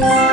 Bye.